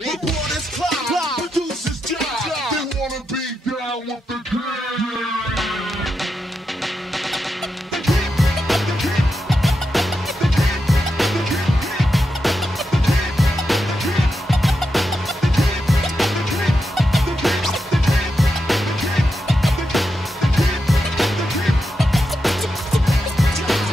Reporters Clyde, producers Jive. They wanna be down with the Down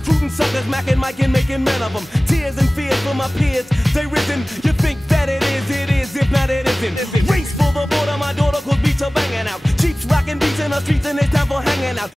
Recruiting suckers, macking, Mike, and making men of them. Tears and fears for my peers, they risen. You think that it is, it is, if not, it isn't. Race for the border, my daughter, cause beats are banging out. Cheeks rocking beats in the streets, and it's time for hanging out.